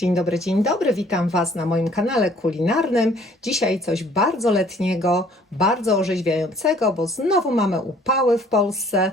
Dzień dobry, dzień dobry, witam Was na moim kanale kulinarnym. Dzisiaj coś bardzo letniego, bardzo orzeźwiającego, bo znowu mamy upały w Polsce.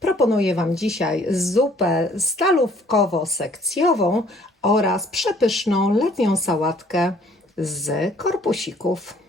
Proponuję Wam dzisiaj zupę stalówkowo-sekcjową oraz przepyszną letnią sałatkę z korpusików.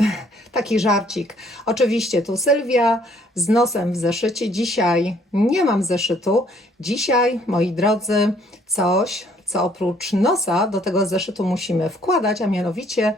Taki żarcik. Oczywiście tu Sylwia z nosem w zeszycie. Dzisiaj nie mam zeszytu. Dzisiaj, moi drodzy, coś, co oprócz nosa do tego zeszytu musimy wkładać, a mianowicie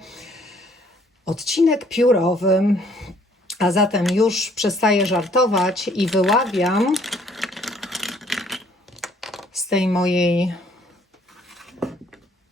odcinek piórowy. A zatem już przestaję żartować i wyławiam z tej mojej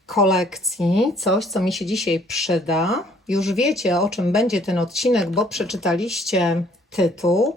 kolekcji coś, co mi się dzisiaj przyda. Już wiecie, o czym będzie ten odcinek, bo przeczytaliście tytuł.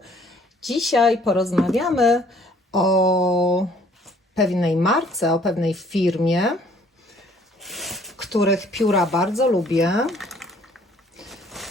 Dzisiaj porozmawiamy o pewnej marce, o pewnej firmie, których pióra bardzo lubię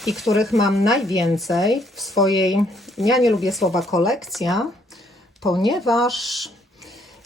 i których mam najwięcej w swojej. Ja nie lubię słowa kolekcja, ponieważ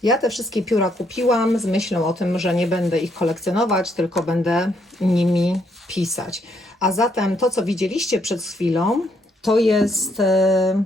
ja te wszystkie pióra kupiłam z myślą o tym, że nie będę ich kolekcjonować, tylko będę nimi pisać. A zatem to, co widzieliście przed chwilą, to jest e,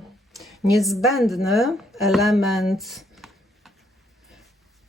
niezbędny element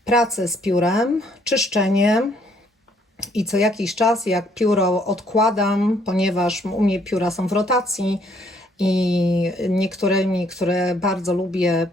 pracy z piórem, czyszczenie. I co jakiś czas, jak pióro odkładam, ponieważ u mnie pióra są w rotacji i niektórymi, które bardzo lubię,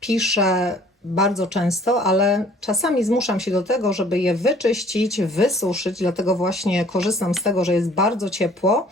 piszę bardzo często, ale czasami zmuszam się do tego, żeby je wyczyścić, wysuszyć, dlatego właśnie korzystam z tego, że jest bardzo ciepło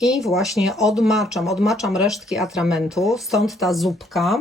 i właśnie odmaczam, odmaczam resztki atramentu, stąd ta zupka.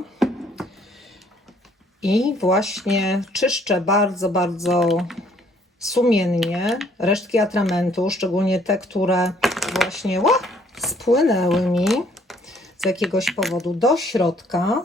I właśnie czyszczę bardzo, bardzo sumiennie resztki atramentu, szczególnie te, które właśnie ła, spłynęły mi z jakiegoś powodu do środka.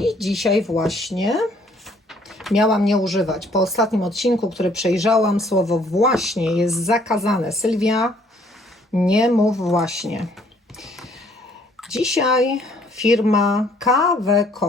I dzisiaj właśnie miałam nie używać. Po ostatnim odcinku, który przejrzałam, słowo właśnie jest zakazane. Sylwia, nie mów właśnie. Dzisiaj firma KWK.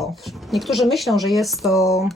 Niektórzy myślą, że jest to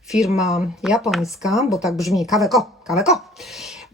firma japońska, bo tak brzmi KWK, KWK.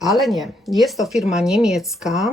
Ale nie. Jest to firma niemiecka,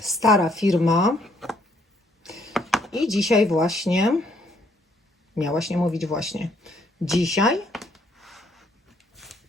stara firma. I dzisiaj właśnie miałaś nie mówić właśnie. Dzisiaj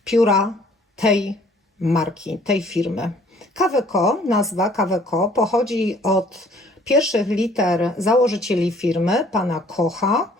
pióra tej marki, tej firmy. KWK, nazwa KWK pochodzi od pierwszych liter założycieli firmy, pana Kocha.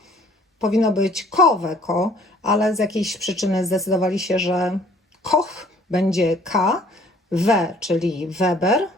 Powinno być Koweko, ale z jakiejś przyczyny zdecydowali się, że Koch będzie K, W, czyli Weber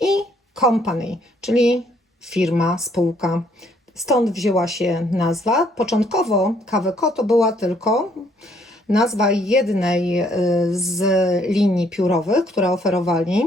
i Company, czyli firma, spółka. Stąd wzięła się nazwa. Początkowo KWK to była tylko nazwa jednej y, z linii piórowych, które oferowali,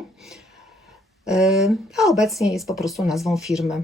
y, a obecnie jest po prostu nazwą firmy.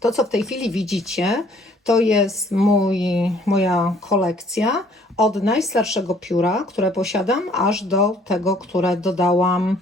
To, co w tej chwili widzicie, to jest mój, moja kolekcja od najstarszego pióra, które posiadam, aż do tego, które dodałam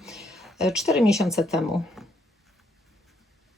4 miesiące temu.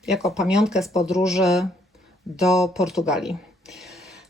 Jako pamiątkę z podróży do Portugalii.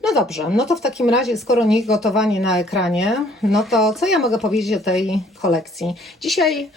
No dobrze, no to w takim razie, skoro nie gotowanie na ekranie, no to co ja mogę powiedzieć o tej kolekcji? Dzisiaj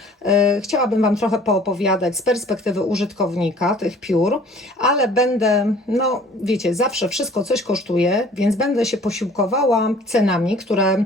y, chciałabym Wam trochę poopowiadać z perspektywy użytkownika tych piór, ale będę, no wiecie, zawsze wszystko coś kosztuje, więc będę się posiłkowała cenami, które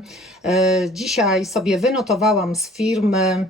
dzisiaj sobie wynotowałam z firmy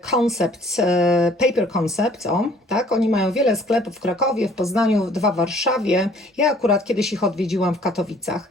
Concept, Paper Concept, o, tak, oni mają wiele sklepów w Krakowie, w Poznaniu, dwa w Warszawie. Ja akurat kiedyś ich odwiedziłam w Katowicach.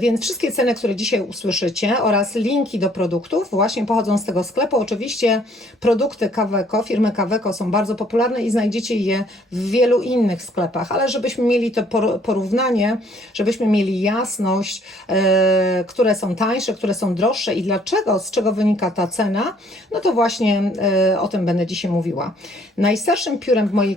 Więc wszystkie ceny, które dzisiaj usłyszycie oraz linki do produktów właśnie pochodzą z tego sklepu. Oczywiście produkty Kaweko, firmy Kaweko są bardzo popularne i znajdziecie je w wielu innych sklepach, ale żebyśmy mieli to porównanie, żebyśmy mieli jasność, e, które są tańsze, które są droższe i dlaczego, z czego wynika ta cena, no to właśnie e, o tym będę dzisiaj mówiła. Najstarszym piórem w mojej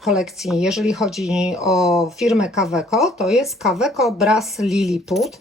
kolekcji, jeżeli chodzi o firmę Kaweko, to jest Kaweko Brass Lilliput.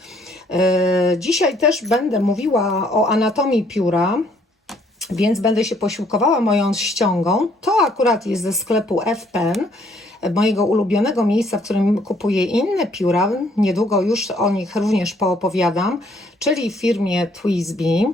E, dzisiaj też będę mówiła o anatomii pióra, więc będę się posiłkowała moją ściągą. To akurat jest ze sklepu FPN. mojego ulubionego miejsca, w którym kupuję inne pióra. Niedługo już o nich również poopowiadam, czyli w firmie Twisby.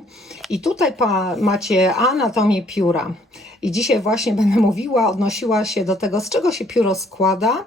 I tutaj macie anatomię pióra. I dzisiaj właśnie będę mówiła, odnosiła się do tego, z czego się pióro składa.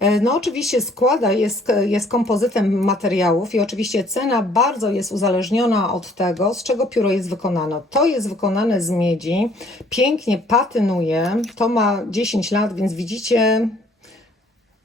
E, No oczywiście składa jest, jest kompozytem materiałów i oczywiście cena bardzo jest uzależniona od tego, z czego pióro jest wykonane. To jest wykonane z miedzi, pięknie patynuje, to ma 10 lat, więc widzicie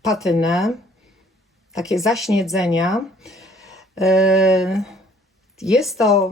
patynę, takie zaśniedzenia. E, Jest to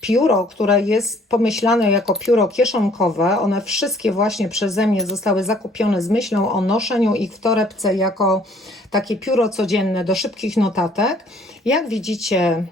pióro, które jest pomyślane jako pióro kieszonkowe. One wszystkie właśnie przeze mnie zostały zakupione z myślą o noszeniu ich w torebce jako takie pióro codzienne do szybkich notatek. Jak widzicie,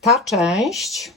ta część,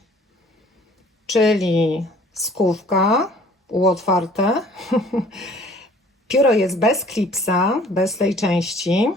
czyli skówka, uotwarte, pióro jest bez klipsa, bez tej części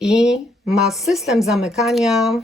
i ma system zamykania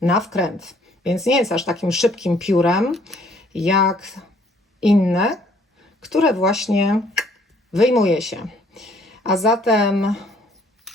na wkręt, więc nie jest aż takim szybkim piórem jak inne, które właśnie wyjmuje się. A zatem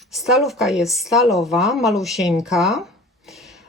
stalówka jest stalowa, malusieńka.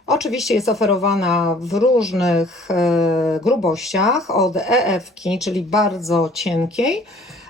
Oczywiście jest oferowana w różnych e, grubościach, od EF-ki, czyli bardzo cienkiej,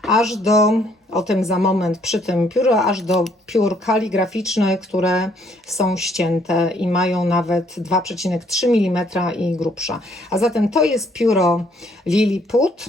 aż do, o tym za moment przy tym pióru, aż do piór kaligraficznych, które są ścięte i mają nawet 2,3 mm i grubsza. A zatem to jest pióro Lilliput.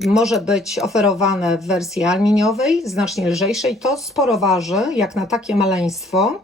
Może być oferowane w wersji aluminiowej, znacznie lżejszej. To sporo waży, jak na takie maleństwo.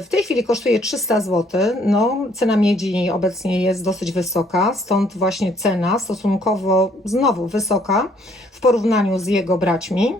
W tej chwili kosztuje 300 zł. No, cena miedzi obecnie jest dosyć wysoka, stąd właśnie cena stosunkowo znowu wysoka w porównaniu z jego braćmi.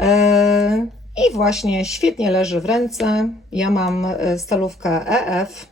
E, I właśnie świetnie leży w ręce. Ja mam e, stalówkę EF,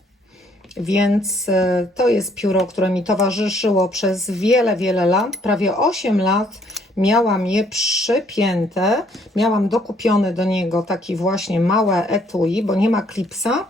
więc e, to jest pióro, które mi towarzyszyło przez wiele, wiele lat. Prawie 8 lat miałam je przypięte. Miałam dokupiony do niego taki właśnie małe etui, bo nie ma klipsa.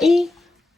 I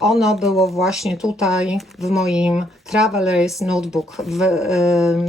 ono było właśnie tutaj w moim Traveler's Notebook w, y,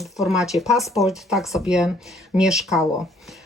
w formacie passport. Tak sobie mieszkało.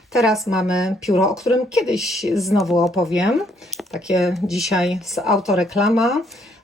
Teraz mamy pióro, o którym kiedyś znowu opowiem. Takie dzisiaj z autoreklama.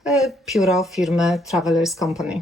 y, Pióro firmy Travelers Company,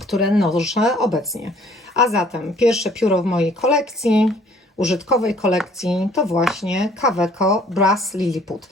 które noszę obecnie. A zatem pierwsze pióro w mojej kolekcji, użytkowej kolekcji, to właśnie Kaweco Brass Lilliput.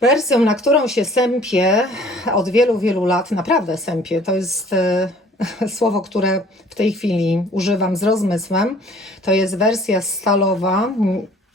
Wersją, na którą się sępię od wielu, wielu lat, naprawdę sępię, to jest e, słowo, które w tej chwili używam z rozmysłem, to jest wersja stalowa,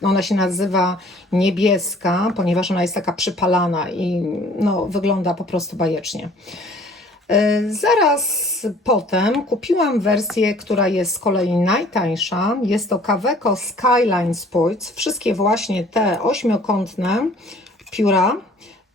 ona się nazywa niebieska, ponieważ ona jest taka przypalana i no, wygląda po prostu bajecznie. E, Zaraz potem kupiłam wersję, która jest z kolei najtańsza. Jest to Kaweco Skyline Sports. Wszystkie właśnie te ośmiokątne pióra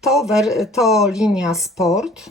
to, to linia Sport.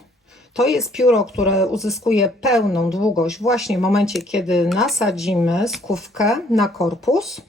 To jest pióro, które uzyskuje pełną długość właśnie w momencie, kiedy nasadzimy skówkę na korpus.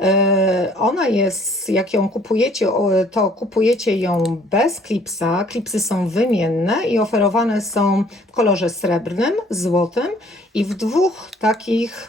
E, Ona jest, jak ją kupujecie, to kupujecie ją bez klipsa. Klipsy są wymienne i oferowane są w kolorze srebrnym, złotym i w dwóch takich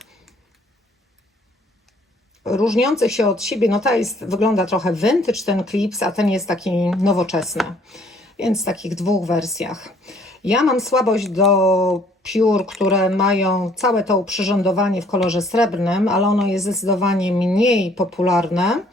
różniących się od siebie. No ta jest, wygląda trochę vintage ten klips, a ten jest taki nowoczesny. Więc w takich dwóch wersjach. Ja mam słabość do piór, które mają całe to uprzyrządowanie w kolorze srebrnym, ale ono jest zdecydowanie mniej popularne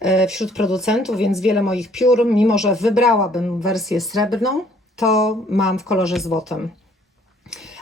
e, wśród producentów, więc wiele moich piór, mimo że wybrałabym wersję srebrną, to mam w kolorze złotym.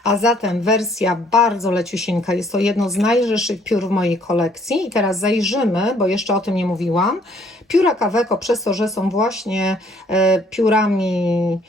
A zatem wersja bardzo leciusieńka. Jest to jedno z najlżejszych piór w mojej kolekcji. I teraz zajrzymy, bo jeszcze o tym nie mówiłam. Pióra Kaweco, przez to, że są właśnie e, piórami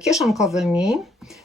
kieszonkowymi,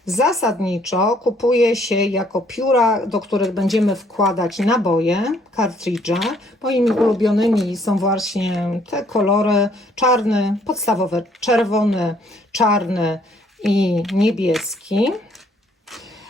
zasadniczo kupuje się jako pióra, do których będziemy wkładać naboje, kartridże. Moimi ulubionymi są właśnie te kolory czarny, podstawowy czerwony, czarny i niebieski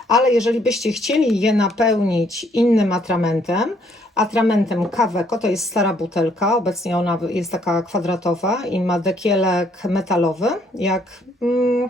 ale jeżeli byście chcieli je napełnić innym atramentem, atramentem Kaweco, to jest stara butelka, obecnie ona jest taka kwadratowa i ma dekielek metalowy, jak mm,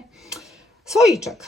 słoiczek.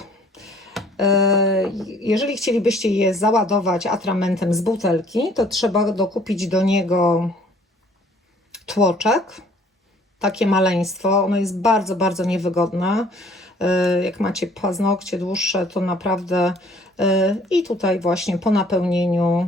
E, Jeżeli chcielibyście je załadować atramentem z butelki, to trzeba dokupić do niego tłoczek, takie maleństwo. Ono jest bardzo, bardzo niewygodne. E, Jak macie paznokcie dłuższe, to naprawdę e, i tutaj właśnie po napełnieniu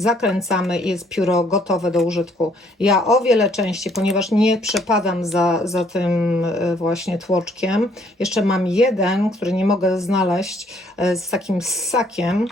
zakręcamy i jest pióro gotowe do użytku. Ja o wiele częściej, ponieważ nie przepadam za, za tym e, właśnie tłoczkiem, jeszcze mam jeden, który nie mogę znaleźć e, z takim ssakiem.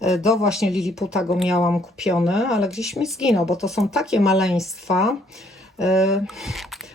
E, Do właśnie Liliputa go miałam kupiony, ale gdzieś mi zginął, bo to są takie maleństwa,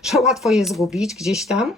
że łatwo je zgubić gdzieś tam.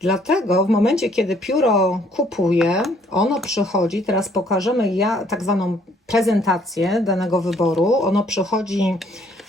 Dlatego w momencie, kiedy pióro kupuję, ono przychodzi, teraz pokażemy ja tak zwaną prezentację danego wyboru. Ono przychodzi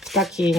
w takim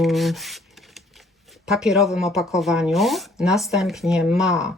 papierowym opakowaniu. Następnie ma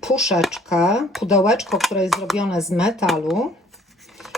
puszeczkę, pudełeczko, które jest zrobione z metalu.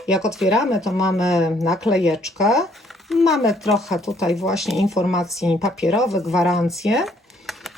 Jak otwieramy, to mamy naklejeczkę. Mamy trochę tutaj właśnie informacji papierowych, gwarancje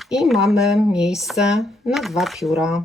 i mamy miejsce na dwa pióra.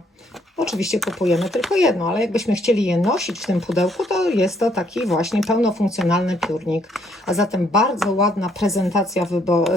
Oczywiście kupujemy tylko jedno, ale jakbyśmy chcieli je nosić w tym pudełku, to jest to taki właśnie pełnofunkcjonalny piórnik. A zatem bardzo ładna prezentacja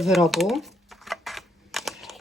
wyrobu.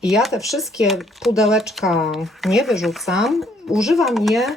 I ja te wszystkie pudełeczka nie wyrzucam. Używam je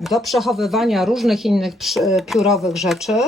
do przechowywania różnych innych piórowych rzeczy,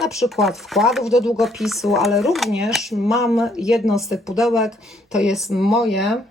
na przykład wkładów do długopisu, ale również mam jedno z tych pudełek, to jest moje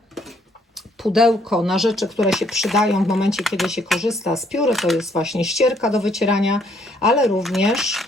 pudełko na rzeczy, które się przydają w momencie, kiedy się korzysta z pióry, to jest właśnie ścierka do wycierania, ale również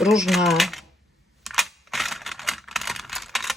różne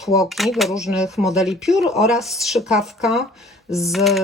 tłoki do różnych modeli piór oraz strzykawka z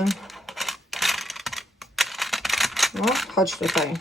no, chodź tutaj,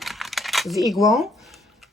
z igłą,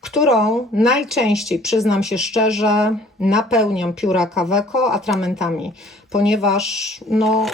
którą najczęściej, przyznam się szczerze, napełniam pióra Kaweco atramentami, ponieważ no,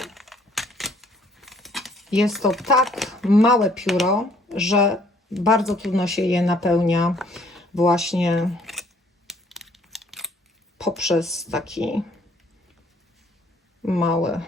jest to tak małe pióro, że bardzo trudno się je napełnia właśnie poprzez taki mały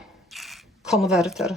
konwerter.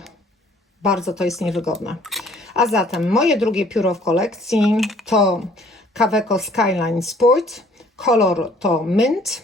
Bardzo to jest niewygodne. A zatem moje drugie pióro w kolekcji to Kaweco Skyline Sport. Kolor to mint.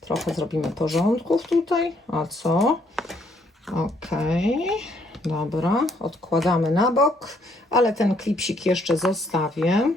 Trochę zrobimy porządków tutaj. A co? Ok. Dobra, odkładamy na bok, ale ten klipsik jeszcze zostawię,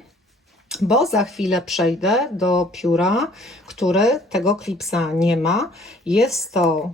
bo za chwilę przejdę do pióra, które tego klipsa nie ma. Jest to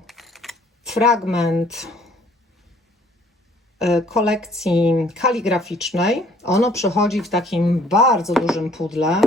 fragment kolekcji kaligraficznej. Ono przychodzi w takim bardzo dużym pudle,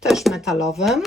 też metalowym.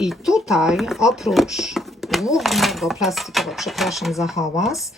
I tutaj oprócz głównego plastikowego, przepraszam za hałas,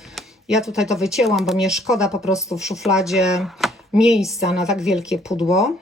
ja tutaj to wycięłam, bo mnie szkoda po prostu w szufladzie miejsca na tak wielkie pudło.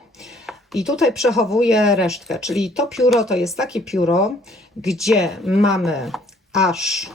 I tutaj przechowuję resztkę, czyli to pióro to jest takie pióro, gdzie mamy aż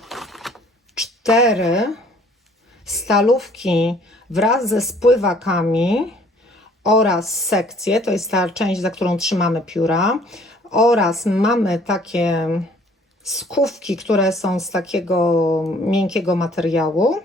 cztery stalówki wraz ze spływakami oraz sekcje, to jest ta część, za którą trzymamy pióra, oraz mamy takie skówki, które są z takiego miękkiego materiału.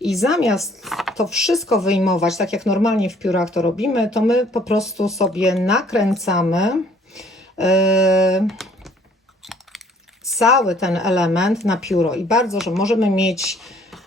I zamiast to wszystko wyjmować, tak jak normalnie w piórach to robimy, to my po prostu sobie nakręcamy yy, cały ten element na pióro. I bardzo, że możemy mieć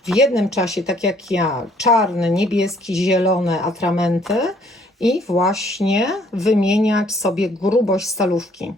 w jednym czasie, tak jak ja, czarny, niebieski, zielone atramenty i właśnie wymieniać sobie grubość stalówki.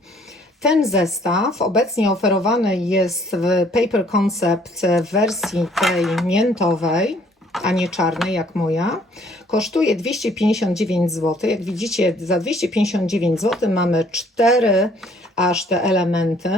Ten zestaw obecnie oferowany jest w Paper Concept w wersji tej miętowej, a nie czarnej jak moja. Kosztuje 259 zł. Jak widzicie, za 259 zł mamy 4 aż te elementy,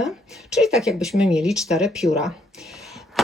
czyli tak jakbyśmy mieli 4 pióra.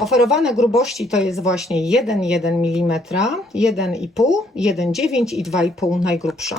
Oferowane grubości to jest właśnie 1,1 mm, 1,5, 1,9 i 2,5 najgrubsza.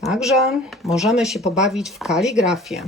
Także możemy się pobawić w kaligrafię.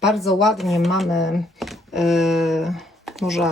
Bardzo ładnie mamy, yy, może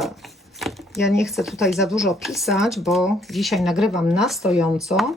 ja nie chcę tutaj za dużo pisać, bo dzisiaj nagrywam na stojąco,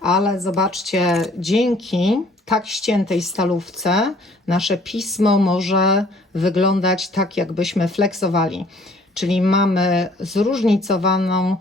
ale zobaczcie, dzięki tak ściętej stalówce nasze pismo może wyglądać tak, jakbyśmy flexowali. Czyli mamy zróżnicowaną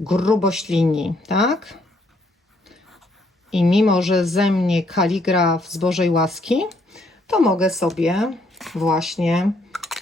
grubość linii, tak? I mimo, że ze mnie kaligraf z Bożej łaski, to mogę sobie właśnie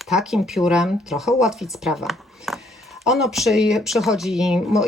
takim piórem trochę ułatwić sprawę. Ono przy, przychodzi,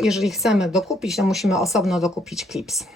jeżeli chcemy dokupić, to musimy osobno dokupić klips.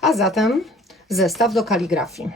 A zatem zestaw do kaligrafii.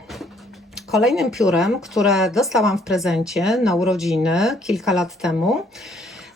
Kolejnym piórem, które dostałam w prezencie na urodziny kilka lat temu,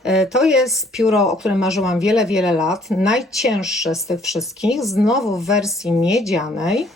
e, to jest pióro, o którym marzyłam wiele, wiele lat. Najcięższe z tych wszystkich, znowu w wersji miedzianej.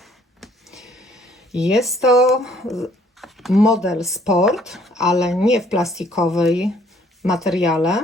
Jest to model sport, ale nie w plastikowej materiale.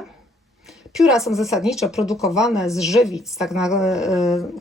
Pióra są zasadniczo produkowane z żywic, tak na e,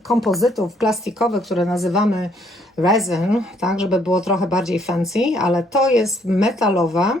kompozytów plastikowych, które nazywamy resin, tak, żeby było trochę bardziej fancy, ale to jest metalowe,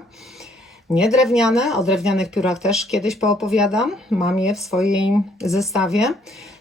nie drewniane. O drewnianych piórach też kiedyś poopowiadam. Mam je w swoim zestawie.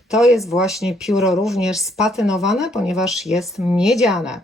To jest właśnie pióro również spatynowane, ponieważ jest miedziane.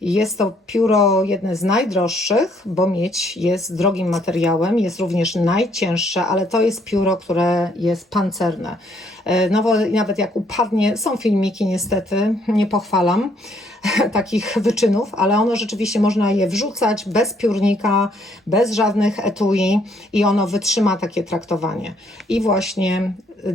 Jest to pióro jedne z najdroższych, bo miedź jest drogim materiałem, jest również najcięższe, ale to jest pióro, które jest pancerne. E, No nawet jak upadnie, są filmiki niestety, nie pochwalam takich wyczynów, ale ono rzeczywiście można je wrzucać bez piórnika, bez żadnych etui i ono wytrzyma takie traktowanie. I właśnie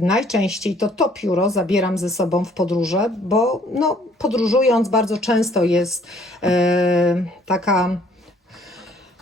najczęściej to to pióro zabieram ze sobą w podróże, bo no, podróżując bardzo często jest e, taka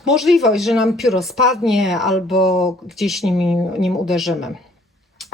możliwość, że nam pióro spadnie albo gdzieś nim, nim uderzymy.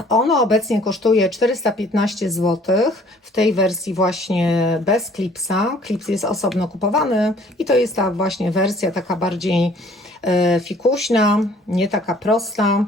Ono obecnie kosztuje 415 zł w tej wersji właśnie bez klipsa. Klips jest osobno kupowany i to jest ta właśnie wersja taka bardziej e, fikuśna, nie taka prosta.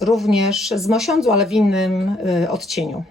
Również z mosiądzu, ale w innym e, odcieniu.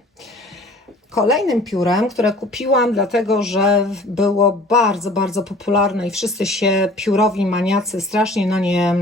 Kolejnym piórem, które kupiłam, dlatego że było bardzo, bardzo popularne i wszyscy się piórowi maniacy strasznie na nie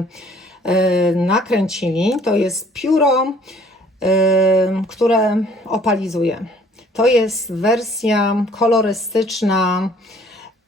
y, nakręcili, to jest pióro, y, które opalizuje. To jest wersja kolorystyczna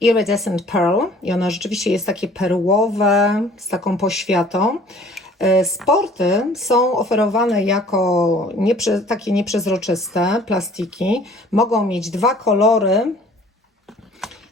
Iridescent Pearl i ono rzeczywiście jest takie perłowe z taką poświatą. E, Sporty są oferowane jako nieprze, takie nieprzezroczyste plastiki. Mogą mieć dwa kolory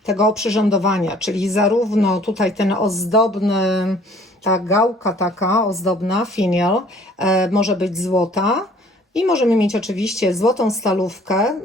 tego oprzyrządowania, czyli zarówno tutaj ten ozdobny, ta gałka taka ozdobna, finial, e, może być złota, i możemy mieć oczywiście złotą stalówkę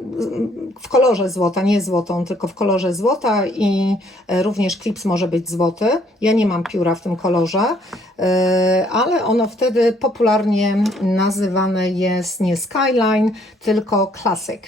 w kolorze złota, nie złotą, tylko w kolorze złota i e, również klips może być złoty. Ja nie mam pióra w tym kolorze, e, ale ono wtedy popularnie nazywane jest nie Skyline, tylko Classic.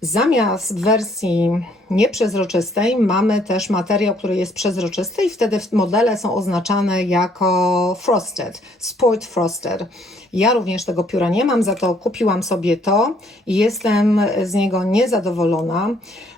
Zamiast wersji nieprzezroczystej mamy też materiał, który jest przezroczysty i wtedy modele są oznaczane jako frosted, sport frosted. Ja również tego pióra nie mam, za to kupiłam sobie to i jestem z niego niezadowolona,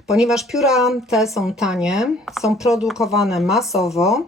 ponieważ pióra te są tanie, są produkowane masowo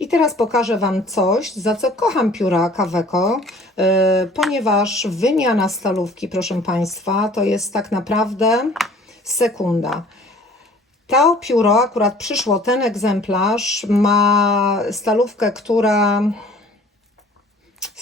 i teraz pokażę Wam coś, za co kocham pióra Kaweco, yy, ponieważ wymiana stalówki, proszę Państwa, to jest tak naprawdę sekunda. To pióro akurat przyszło, ten egzemplarz ma stalówkę, która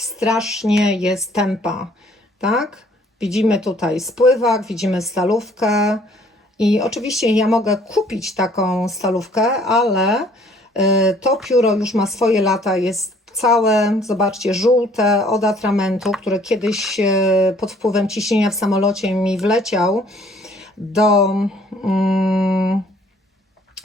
strasznie jest tempa, tak? Widzimy tutaj spływak, widzimy stalówkę i oczywiście ja mogę kupić taką stalówkę, ale y, to pióro już ma swoje lata, jest całe, zobaczcie, żółte od atramentu, który kiedyś y, pod wpływem ciśnienia w samolocie mi wleciał do mm,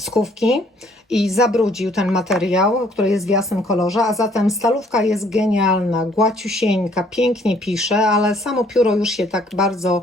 skówki i zabrudził ten materiał, który jest w jasnym kolorze, a zatem stalówka jest genialna, głaciusieńka, pięknie pisze, ale samo pióro już się tak bardzo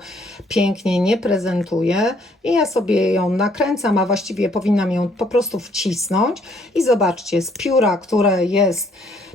pięknie nie prezentuje. I ja sobie ją nakręcam, a właściwie powinnam ją po prostu wcisnąć. I zobaczcie, z pióra, które jest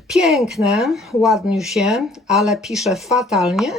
piękne, ładniusie, ale pisze fatalnie,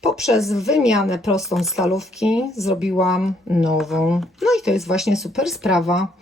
poprzez wymianę prostą stalówki zrobiłam nową. No i to jest właśnie super sprawa.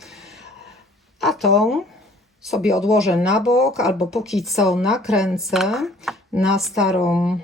A tą sobie odłożę na bok, albo póki co nakręcę na starą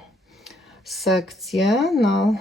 sekcję, na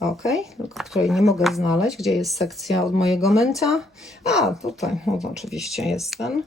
Ok, tylko której nie mogę znaleźć. Gdzie jest sekcja od mojego męca? A, tutaj, no oczywiście jest ten.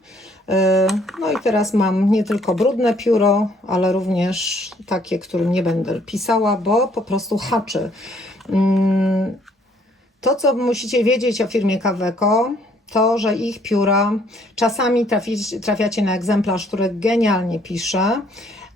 Yy, No i teraz mam nie tylko brudne pióro, ale również takie, którym nie będę pisała, bo po prostu haczy. Mm, To, co musicie wiedzieć o firmie Kaweco, to, że ich pióra czasami trafi, trafiacie na egzemplarz, który genialnie pisze,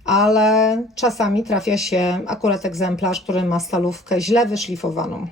ale czasami trafia się akurat egzemplarz, który ma stalówkę źle wyszlifowaną,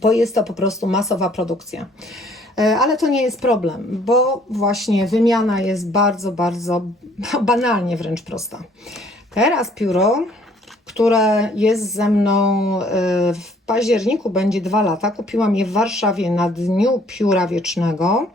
bo jest to po prostu masowa produkcja. E, Ale to nie jest problem, bo właśnie wymiana jest bardzo, bardzo banalnie wręcz prosta. Teraz pióro, które jest ze mną e, w październiku, będzie dwa lata. Kupiłam je w Warszawie na Dniu Pióra Wiecznego.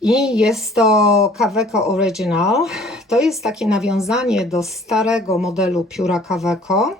I jest to Kaweco Original. To jest takie nawiązanie do starego modelu pióra Kaweco,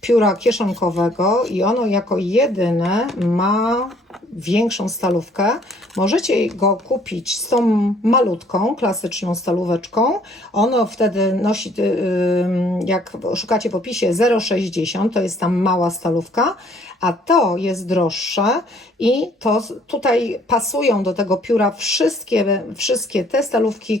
pióra kieszonkowego i ono jako jedyne ma większą stalówkę. Możecie go kupić z tą malutką, klasyczną stalóweczką. Ono wtedy nosi, y, y, jak szukacie w opisie, 0,60, to jest tam mała stalówka, a to jest droższe i to tutaj pasują do tego pióra wszystkie, wszystkie te stalówki,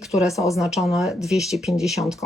które są oznaczone 250.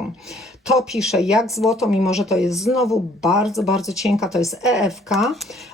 To pisze jak złoto, mimo że to jest znowu bardzo, bardzo cienka, to jest EFK.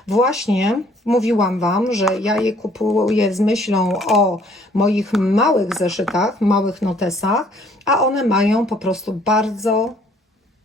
Właśnie mówiłam Wam, że ja je kupuję z myślą o moich małych zeszytach, małych notesach, a one mają po prostu bardzo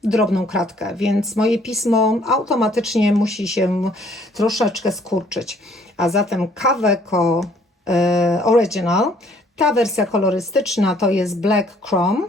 drobną kratkę, więc moje pismo automatycznie musi się troszeczkę skurczyć. A zatem Kaweco e, Original, ta wersja kolorystyczna to jest Black Chrome.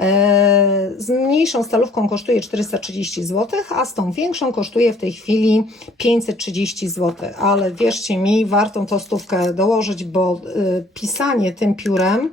E, Z mniejszą stalówką kosztuje 430 zł, a z tą większą kosztuje w tej chwili 530 zł. Ale wierzcie mi, warto tą stówkę dołożyć, bo e, pisanie tym piórem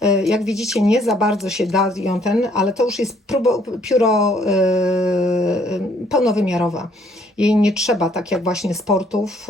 E, Jak widzicie, nie za bardzo się da ten, ale to już jest próbo, pióro pełnowymiarowe. Jej nie trzeba, tak jak właśnie sportów,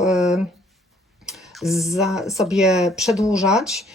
za, sobie przedłużać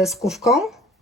yy, skówką,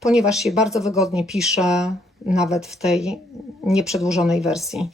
ponieważ się bardzo wygodnie pisze nawet w tej nieprzedłużonej wersji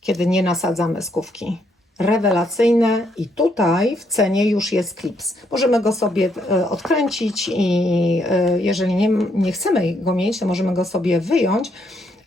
kiedy nie nasadzamy skówki. Rewelacyjne i tutaj w cenie już jest klips. Możemy go sobie e, odkręcić i e, jeżeli nie, nie chcemy go mieć, to możemy go sobie wyjąć,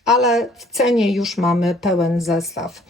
ale w cenie już mamy pełen zestaw.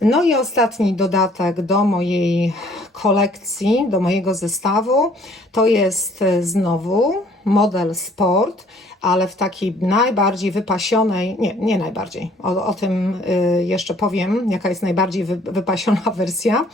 No i ostatni dodatek do mojej kolekcji, do mojego zestawu, to jest e, znowu model Sport, ale w takiej najbardziej wypasionej, nie, nie najbardziej, o, o tym y, jeszcze powiem, jaka jest najbardziej wy, wypasiona wersja,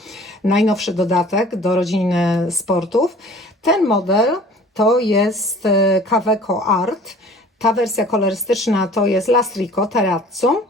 najnowszy dodatek do rodziny sportów. Ten model to jest y, Kaweco Art, ta wersja kolorystyczna to jest Lastrico Terrazzo.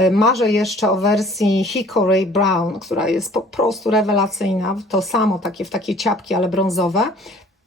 Y, Marzę jeszcze o wersji Hickory Brown, która jest po prostu rewelacyjna. To samo takie w takie ciapki, ale brązowe.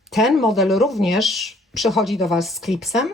Ten model również przychodzi do Was z klipsem.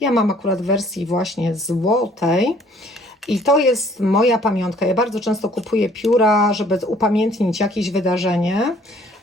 Ja mam akurat wersji właśnie złotej. I to jest moja pamiątka. Ja bardzo często kupuję pióra, żeby upamiętnić jakieś wydarzenie.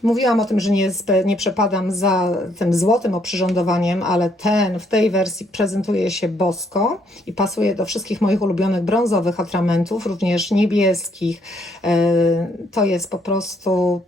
Mówiłam o tym, że nie, nie przepadam za tym złotym oprzyrządowaniem, ale ten w tej wersji prezentuje się bosko i pasuje do wszystkich moich ulubionych brązowych atramentów, również niebieskich. Yy, To jest po prostu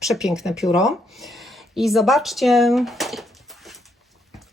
przepiękne pióro. I zobaczcie,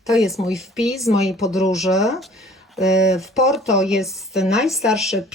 to jest mój wpis z mojej podróży. Y, W Porto jest najstarszy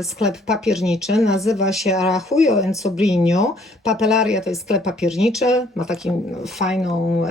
y, sklep papierniczy, nazywa się Arachujo en Sobrinho. Papelaria to jest sklep papierniczy, ma taką fajną y,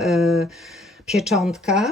pieczątkę.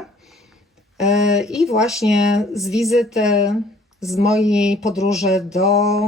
I właśnie z wizyty z mojej podróży do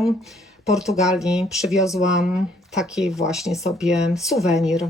Portugalii przywiozłam taki właśnie sobie suwenir.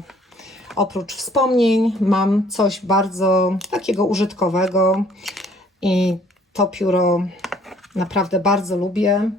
Oprócz wspomnień mam coś bardzo takiego użytkowego i to pióro naprawdę bardzo lubię.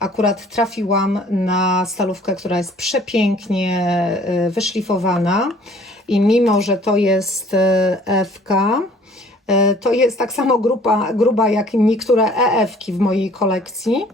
Akurat trafiłam na stalówkę, która jest przepięknie y, wyszlifowana i mimo, że to jest y, FK, y, to jest tak samo grupa, gruba jak niektóre EF-ki w mojej kolekcji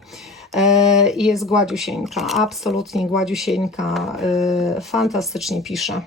i jest gładziusieńka, absolutnie gładziusieńka, fantastycznie pisze.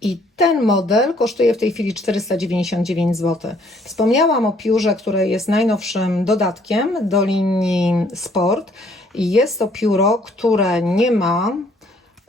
I ten model kosztuje w tej chwili 499 zł. Wspomniałam o piórze, które jest najnowszym dodatkiem do linii Sport. Jest to pióro, które nie ma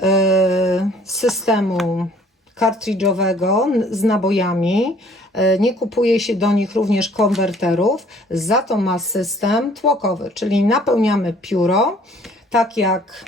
e, systemu kartridżowego z nabojami. E, Nie kupuje się do nich również konwerterów, za to ma system tłokowy, czyli napełniamy pióro, tak jak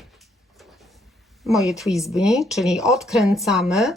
moje Twisby, czyli odkręcamy,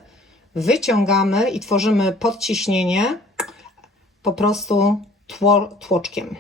wyciągamy i tworzymy podciśnienie po prostu tło, tłoczkiem.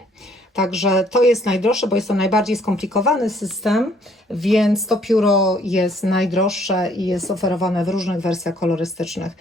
Także to jest najdroższe, bo jest to najbardziej skomplikowany system, więc to pióro jest najdroższe i jest oferowane w różnych wersjach kolorystycznych.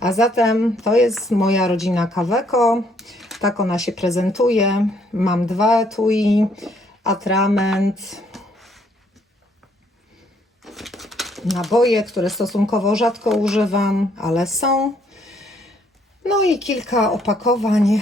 A zatem to jest moja rodzina Kaweco. Tak ona się prezentuje. Mam dwa etui, atrament, naboje, które stosunkowo rzadko używam, ale są. No i kilka opakowań,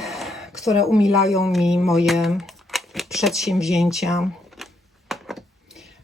które umilają mi moje przedsięwzięcia.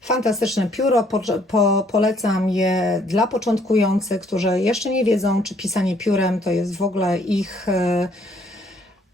Fantastyczne pióro, po, po, polecam je dla początkujących, którzy jeszcze nie wiedzą, czy pisanie piórem to jest w ogóle ich, e,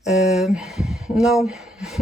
e, no,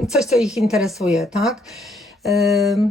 coś, co ich interesuje, tak? E,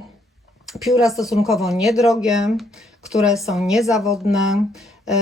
pióra stosunkowo niedrogie, które są niezawodne, yy,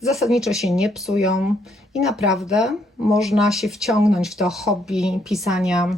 zasadniczo się nie psują i naprawdę można się wciągnąć w to hobby pisania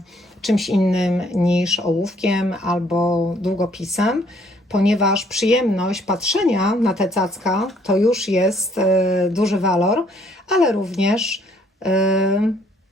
czymś innym niż ołówkiem albo długopisem, ponieważ przyjemność patrzenia na te cacka to już jest yy, duży walor, ale również yy,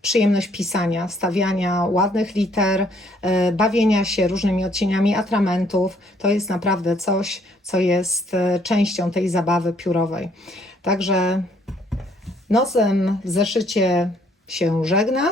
przyjemność pisania, stawiania ładnych liter, e, bawienia się różnymi odcieniami atramentów. To jest naprawdę coś, co jest e, częścią tej zabawy piórowej. Także nosem w zeszycie się żegna.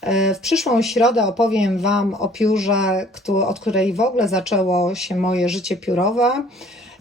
E, W przyszłą środę opowiem Wam o piórze, od której w ogóle zaczęło się moje życie piórowe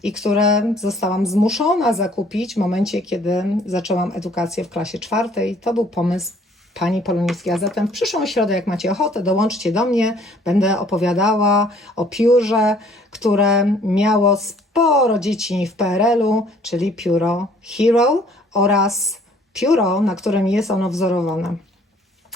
i które zostałam zmuszona zakupić w momencie, kiedy zaczęłam edukację w klasie czwartej. To był pomysł pani Poloniewskiej. A zatem w przyszłą środę, jak macie ochotę, dołączcie do mnie. Będę opowiadała o piórze, które miało sporo dzieci w PRL-u, czyli pióro Hero oraz pióro, na którym jest ono wzorowane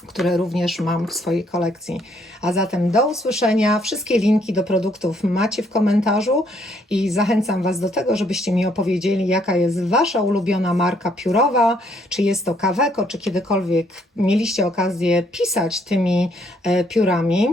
które również mam w swojej kolekcji. A zatem do usłyszenia. Wszystkie linki do produktów macie w komentarzu i zachęcam Was do tego, żebyście mi opowiedzieli, jaka jest Wasza ulubiona marka piórowa, czy jest to Kaweco, czy kiedykolwiek mieliście okazję pisać tymi e, piórami.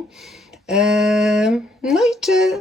E, no i czy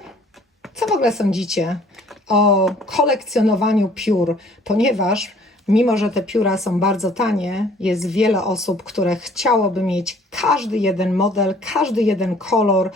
co w ogóle sądzicie o kolekcjonowaniu piór? Ponieważ mimo, że te pióra są bardzo tanie, jest wiele osób, które chciałoby mieć każdy jeden model, każdy jeden kolor.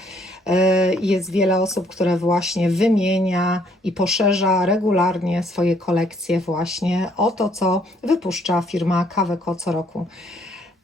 E, Jest wiele osób, które właśnie wymienia i poszerza regularnie swoje kolekcje właśnie o to, co wypuszcza firma Kaweco co roku.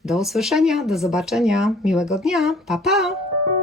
Do usłyszenia, do zobaczenia, miłego dnia, pa pa!